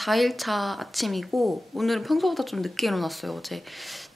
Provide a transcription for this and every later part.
오늘은 4일차 아침이고 오늘은 평소보다 좀 늦게 일어났어요. 어제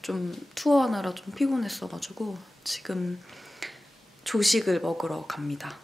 좀 투어하느라 좀 피곤했어가지고 지금 조식을 먹으러 갑니다.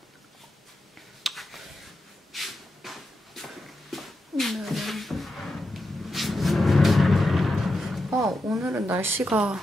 오늘은 아 오늘은 날씨가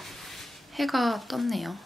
해가 떴네요.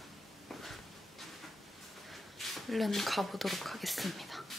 얼른 가보도록 하겠습니다.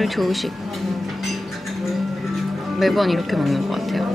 오늘 조식 매번 이렇게 먹는 것 같아요.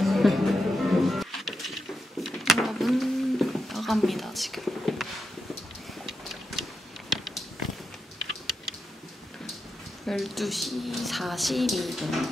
여러분 나갑니다 지금. 열두 시 42분.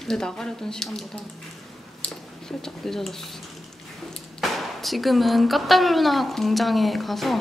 근데 나가려던 시간보다 살짝 늦어졌어. 지금은 까탈루나 광장에 가서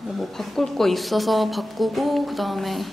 뭐 바꿀 거 있어서 바꾸고 그 다음에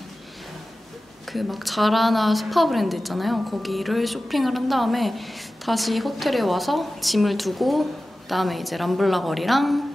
그 막 자라나 스파 브랜드 있잖아요. 거기를 쇼핑을 한 다음에 다시 호텔에 와서 짐을 두고 그 다음에 이제 람블라 거리랑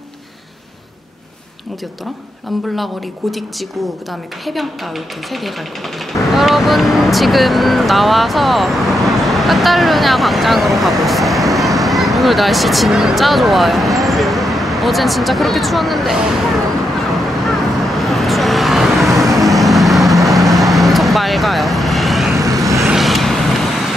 어디였더라? 람블라 거리 고딕 지구 그 다음에 그 해변가 이렇게 세 개 갈 것 같아요. 여러분 지금 나와서 카탈루냐 광장으로 가고 있어요. 오늘 날씨 진짜 좋아요. 어젠 진짜 그렇게 추웠는데 엄청 맑아요.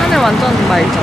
하늘 완전 맑죠?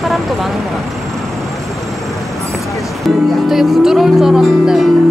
사람도 많은 것 같아요. 되게 부드러울 줄 알았는데. 응?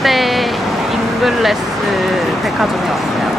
엘포르테 잉글레스 백화점에 왔어요.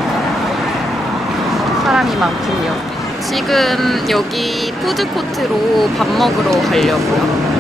사람이 많군요. 지금 여기 푸드코트로 밥 먹으러 가려고요.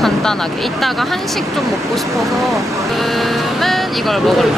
간단하게. 이따가 한식 좀 먹고 싶어서 지금은 이걸 먹으려고.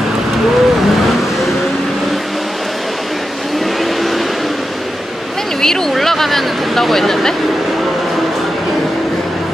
맨 위로 올라가면 된다고 했는데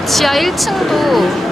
지하 1층도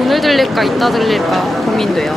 오늘 들릴까 이따 들릴까 고민돼요.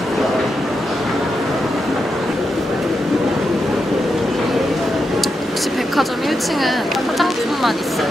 혹시 백화점 1층은 화장품만 있어요.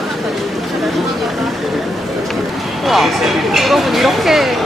우와, 여러분 이렇게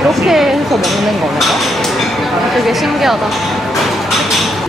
이렇게 해서 먹는 거네요. 되게 신기하다.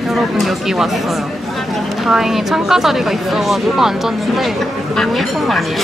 여러분 여기 왔어요. 다행히 창가 자리가 있어가지고 앉았는데 너무 예쁜 거 아니에요?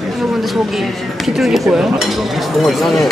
여러분 근데 저기 비둘기 보여요? 뭔가 이상해.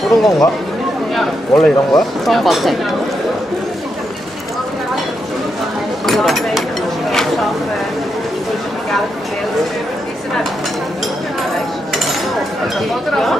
푸른 건가? 원래 이런 거야? 그런 거 같아.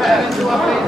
그래.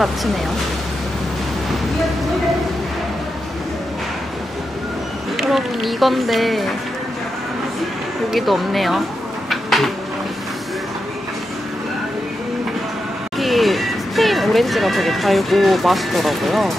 마치네요. 여러분 이건데 여기도 없네요. 여기 스페인 오렌지가 되게 달고 맛있더라고요.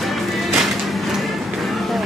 네.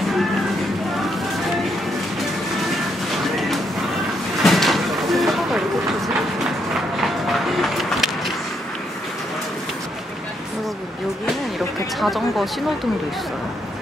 여러분 여기는 이렇게 자전거 신호등도 있어요.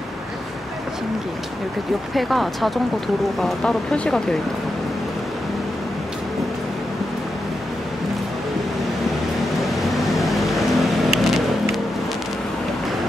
이렇게 옆에가 자전거 도로가 따로 표시가 되어 있다.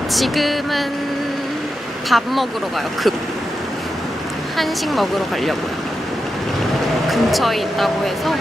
지금은 밥 먹으러 가요. 급. 한식 먹으러 가려고요. 근처에 있다고 해서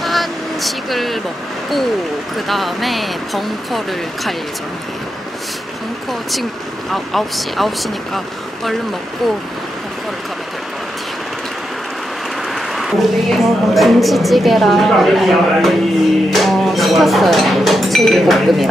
한식을 먹고 그 다음에 벙커를 갈 예정이에요. 벙커 지금 아홉, 9시, 9시니까 얼른 먹고 벙커를 가면 될 것 같아요. 여러분 김치찌개랑 어, 시켰어요. 제육볶음이랑.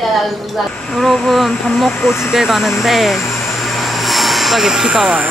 여러분 밥 먹고 집에 가는데 갑자기 비가 와요.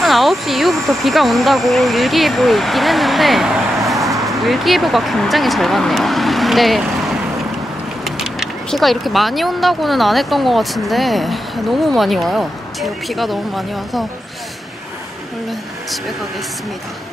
한 9시 이후부터 비가 온다고 일기예보에 있긴 했는데 일기예보가 굉장히 잘 갔네요. 근데 비가 이렇게 많이 온다고는 안 했던 것 같은데 너무 많이 와요. 비가 너무 많이 와서 얼른 집에 가겠습니다.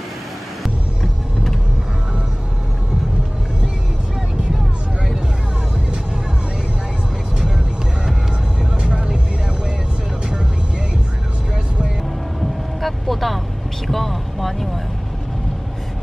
비가 많이 와요.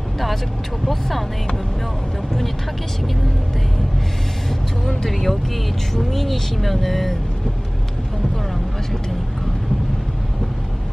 근데 아직 저 버스 안에 몇 명, 몇 분이 타 계시긴 했는데 저분들이 여기 주민이시면은 벙커를 안 가실 테니까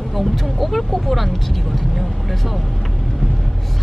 여기가 엄청 꼬불꼬불한 길이거든요. 그래서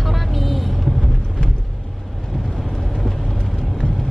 사람이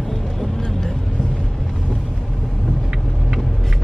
어, 없는데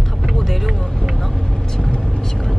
다 보고 내려오나? 지금 시간이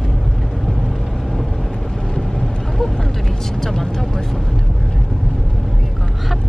한국 분들이 진짜 많다고 했었는데 원래 여기가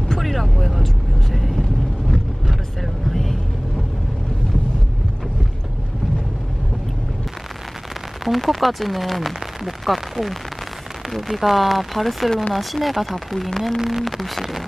핫풀이라고 해가지고 요새 바르셀로나에 벙커까지는 못 갔고 여기가 바르셀로나 시내가 다 보이는 곳이래요.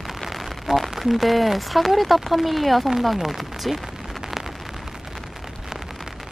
어 근데 사그리다 파밀리아 성당이 어딨지?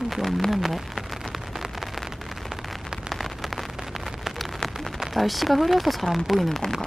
여기 없는데. 날씨가 흐려서 잘 안 보이는 건가?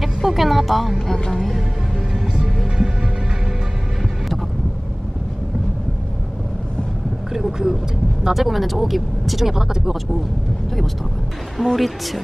예쁘긴 하다, 야경이. 그리고 그 뭐지? 낮에 보면은 저기 지중해 바다까지 보여가지고 되게 멋있더라고요. 모리츠.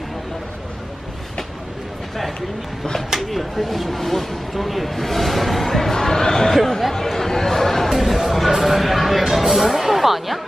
너무 큰 거 아니야?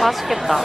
맛있겠다.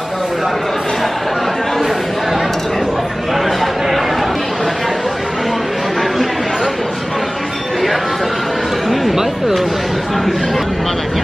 음, 맛있어요, 여러분. 맛 아니야?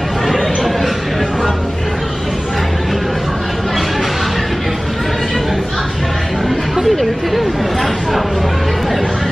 컵이 되게 특이한 거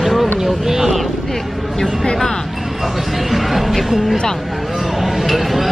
여러분, 여기 옆에, 옆에가 이게 공장.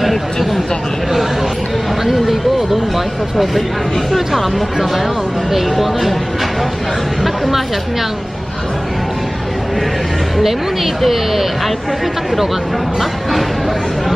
맥주 공장이에요. 아니, 근데 이거 너무 맛있어. 저 맥주를 잘 안 먹잖아요. 근데 이거는 딱 그 맛이야. 그냥 레모네이드에 알코올 살짝 들어간 맛?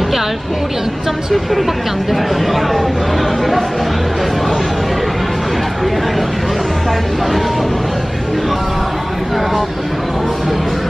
이게 알코올이 2.7%밖에 안 돼서 그런가? 이거,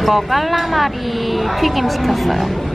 이거 깔라마리 튀김 시켰어요.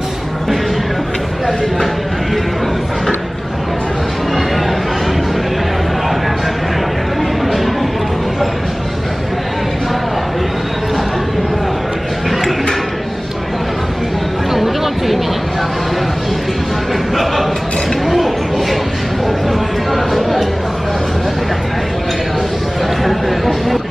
오징어 튀김이네.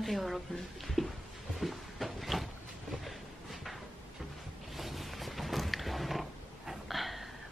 안녕하세요, 여러분.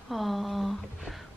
어,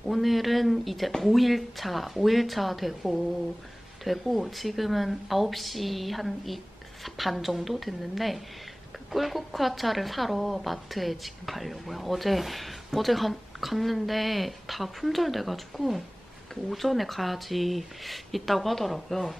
오늘은 이제 5일차, 5일차 되고, 되고, 지금은 9시 한 반 정도 됐는데, 그 꿀국화차를 사러 마트에 지금 가려고요. 어제, 어제 가- 갔는데 다 품절돼가지고, 그 오전에 가야지 있다고 하더라고요.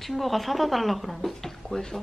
친구가 사다 달라 그런 것도 있고 해서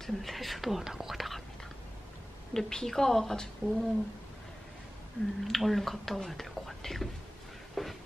지금 세수도 안 하고 나갑니다. 근데 비가 와가지고 음, 얼른 갔다 와야 될 것 같아요.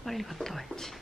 빨리 갔다 와야지.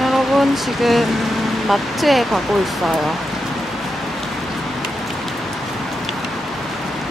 여러분 지금 마트에 가고 있어요.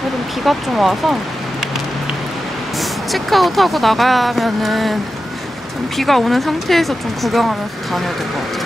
요즘 비가 좀 와서 체크아웃하고 나가면은 좀 비가 오는 상태에서 좀 구경하면서 다녀야 될 것 같아요.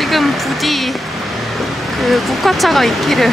지금 부디 그 국화차가 있기를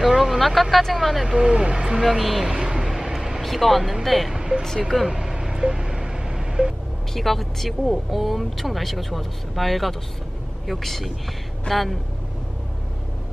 여러분 아까까지만 해도 분명히 비가 왔는데 지금 비가 그치고 엄청 날씨가 좋아졌어요. 맑아졌어. 역시 난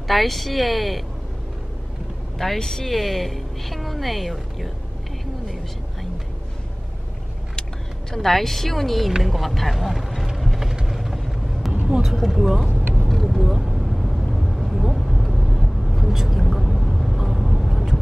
날씨에 날씨에 행운의 여, 여, 행운의 여신 아닌데 전 날씨운이 있는 것 같아요. 와 저거 뭐야? 이거 뭐야? 이거? 건축인가? 아 건축.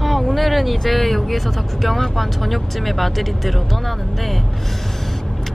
아 오늘은 이제 여기에서 다 구경하고 한 저녁쯤에 마드리드로 떠나는데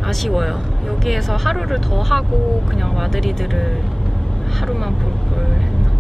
아쉬워요. 여기에서 하루를 더 하고 그냥 마드리드를 하루만 볼 걸 했나.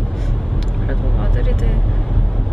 그래도 마드리드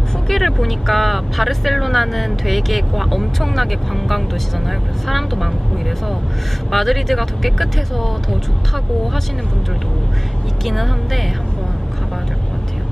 후기를 보니까 바르셀로나는 되게 과- 엄청나게 관광 도시잖아요. 그래서 사람도 많고 이래서 마드리드가 더 깨끗해서 더 좋다고 하시는 분들도 있기는 한데 한번 가봐야 될 것 같아요.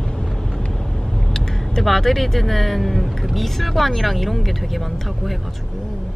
근데 마드리드는 그 미술관이랑 이런 게 되게 많다고 해가지고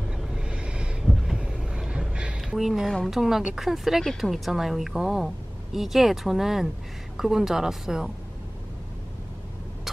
보이는 엄청나게 큰 쓰레기통 있잖아요, 이거. 이게 저는 그건 줄 알았어요.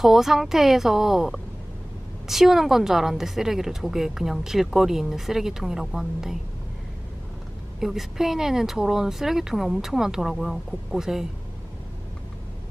저 상태에서 치우는 건 줄 알았는데 쓰레기를 저게 그냥 길거리에 있는 쓰레기통이라고 하는데 여기 스페인에는 저런 쓰레기통이 엄청 많더라고요, 곳곳에.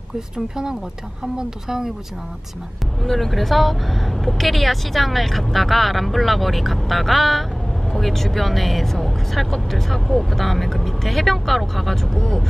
그래서 좀 편한 것 같아요. 한 번도 사용해보진 않았지만. 오늘은 그래서 보케리아 시장을 갔다가 람블라 거리 갔다가 거기 주변에서 그살 것들 사고 그 다음에 그 밑에 해변가로 가가지고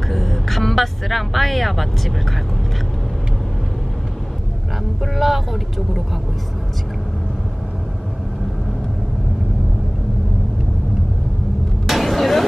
그 감바스랑 빠에야 맛집을 갈 겁니다. 람블라 거리 쪽으로 가고 있어요 지금.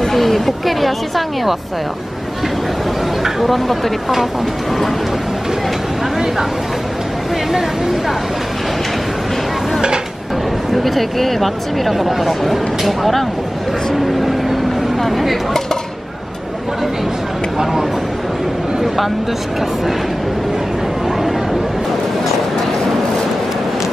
우리 보케리아 시장에 왔어요. 이런 것들이 팔아서. 여기 되게 맛집이라 그러더라고요. 이거랑 신라면 만두 시켰어요.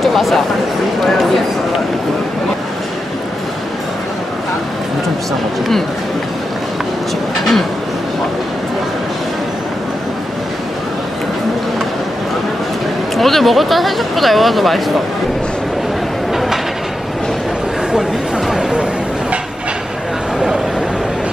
한국만두 맛이야. 엄청 비싼 거지? 응. 어제 먹었던 한식보다 여기가 더 맛있어.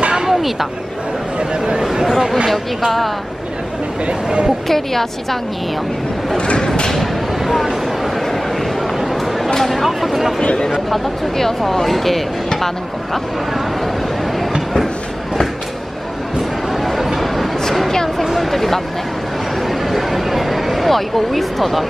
하몽이다. 여러분 여기가 보케리아 시장이에요. 바다 쪽이어서 이게 많은 건가? 신기한 생물들이 많네. 우와, 이거 오이스터다.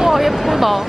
우와, 예쁘다.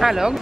알로.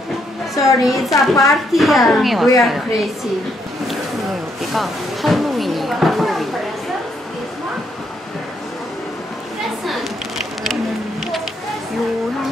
Sorry, it's a party 한국에 and we are 왔어요. crazy. 그리고 여기가 할로윈이에요, 할로윈.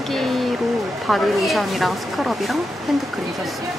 향기로 바디로션이랑 스크럽이랑 핸드크림 샀어요.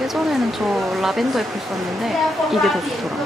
예전에는 저 라벤더 애플 썼는데 이게 더 좋더라.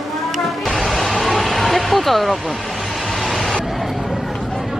예쁘죠, 여러분?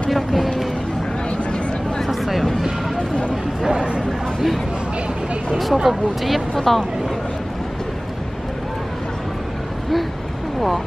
이렇게 샀어요. 저거 뭐지? 예쁘다. 우와.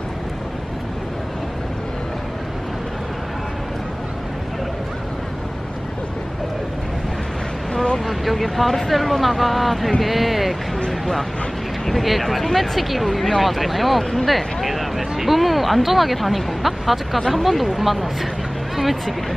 여기 바르셀로나가 되게 그 뭐야 되게 그 소매치기로 유명하잖아요. 근데 너무 안전하게 다닌 건가? 아직까지 한 번도 못 만났어요. 소매치기를.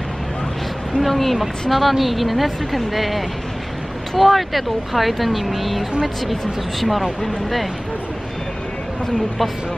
분명히 막 지나다니기는 했을 텐데 투어할 때도 가이드님이 소매치기 진짜 조심하라고 했는데 아직 못 봤어요.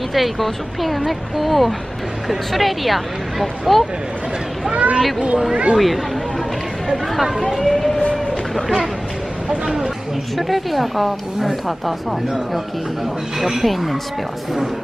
이제 이거 쇼핑은 했고 그 추레리아 먹고 올리브 오일 사고 그리고 슈레리아가 문을 닫아서 여기 옆에 있는 집에 왔어요.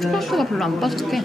추러스가 별로 안 바삭해.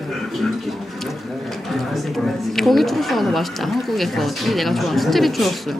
거기 추러스가 더 맛있다. 한국의 그 어디 내가 좋아하는 스트릿 추러스.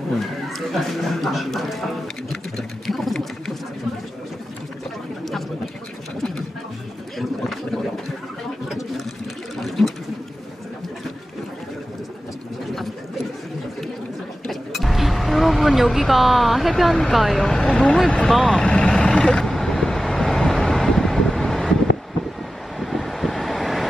여러분 여기가 해변가예요. 어, 너무 예쁘다.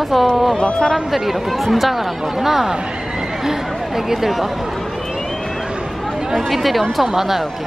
할로윈이어서 막 사람들이 이렇게 분장을 한 거구나. 애기들 봐. 애기들이 엄청 많아 여기.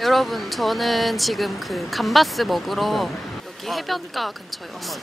여러분 저는 지금 그 감바스 먹으러 여기 해변가 근처에 왔어요.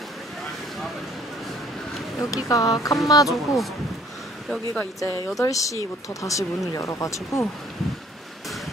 여기가 칸마주고 여기가 이제 8시부터 다시 문을 열어가지고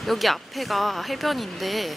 여기 앞에가 해변인데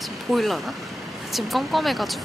지금 보일라나? 지금 껌껌해가지고.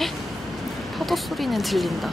헉! 파도 소리는 들린다.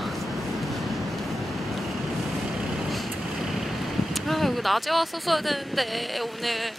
아 여기 낮에 왔었어야 되는데 오늘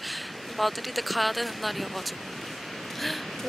마드리드 가야 되는 날이어가지고.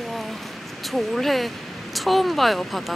와저 올해 처음 봐요 바다.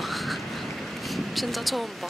진짜 처음 봐.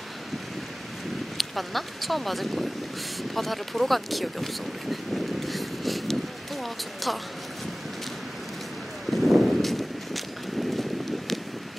맞나? 처음 맞을 거예요. 바다를 보러 간 기억이 없어 올해는. 와 좋다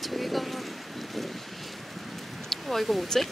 저기가 와 이거 뭐지?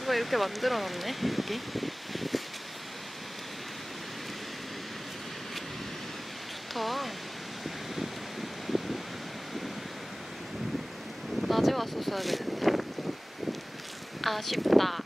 누가 이렇게 만들어 놨네 여기 좋다. 낮에 왔었어야 되는데. 아쉽다.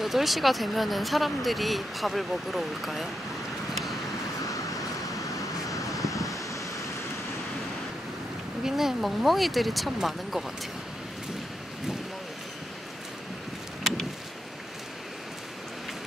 8시가 되면은 사람들이 밥을 먹으러 올까요? 여기는 멍멍이들이 참 많은 것 같아요. 멍멍이들.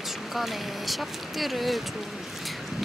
중간에 샵들을 좀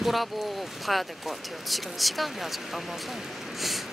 돌아보 봐야 될 것 같아요. 지금 시간이 아직 남아서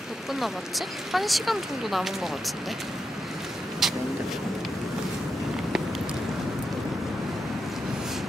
몇 분 남았지? 한 시간 정도 남은 것 같은데.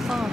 아,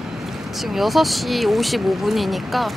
지금 6시 55분이니까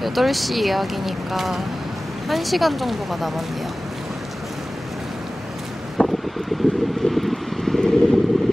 8시 예약이니까 1시간 정도가 남았네요.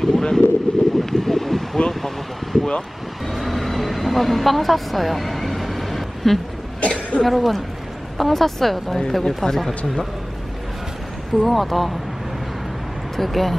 노래 뭐야? 봐봐봐. 뭐야? 여러분 빵 샀어요. 여러분 빵 샀어요. 너무 배고파서. 다쳤나? 조용하다. 되게.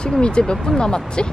지금 이제 몇 분 남았지?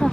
아,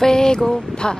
배고파.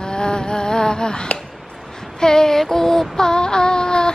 배고파.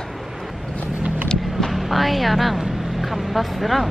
빠이야랑 감바스랑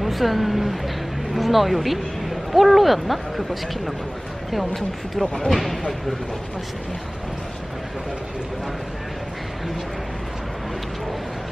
무슨 문어 요리? 볼로였나? 그거 시키려고. 되게 엄청 부드럽고 맛있대요.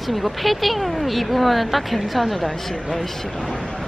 지금 이거 패딩 입으면 딱 괜찮을 날씨, 날씨가.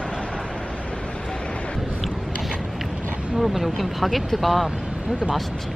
여러분, 여긴 바게트가 왜 이렇게 맛있지?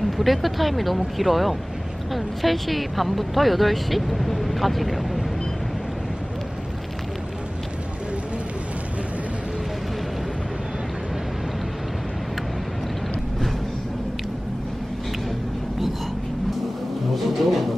음, 브레이크 타임이 너무 길어요. 한 3시 반부터 8시까지래요.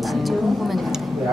진짜 궁금했는데.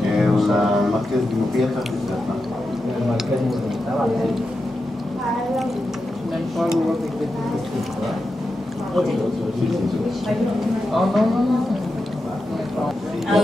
È una macchina di pietra riserva.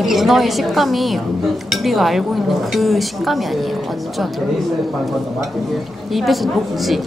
이 문어의 식감이 우리가 알고 있는 그 식감이 아니에요. 완전. 입에서 녹지.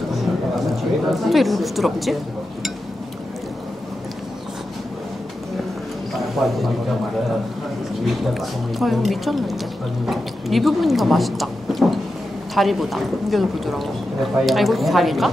어떻게 이렇게 부드럽지? 아, 이거 미쳤는데. 이 부분이 더 맛있다. 다리보다. 더 부드러워. 아, 이것도 다리인가?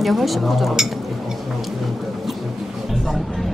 이게 훨씬 부드럽네.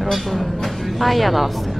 여러분 빠이야 나왔어요.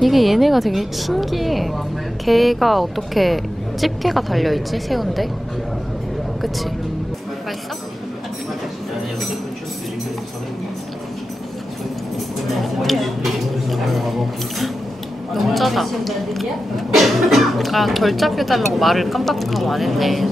이게 얘네가 되게 신기해. 게가 어떻게 집게가 달려있지? 새우인데? 그치? 맛있어? 너무 짜다. 아, 덜 잡혀달라고 말을 깜빡하고 안 했네.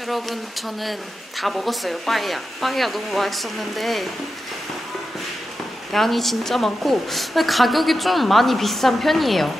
여러분 저는 다 먹었어요 빠이야. 빠이야 너무 맛있었는데 양이 진짜 많고 가격이 좀 많이 비싼 편이에요.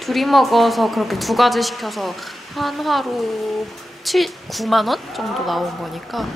둘이 먹어서 그렇게 두 가지 시켜서 한 화로 7, 9만 원 정도 나온 거니까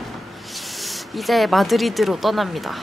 이제 마드리드로 떠납니다